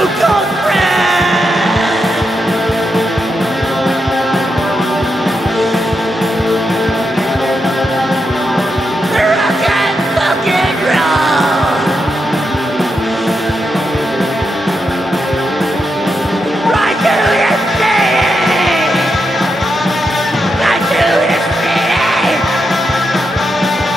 You got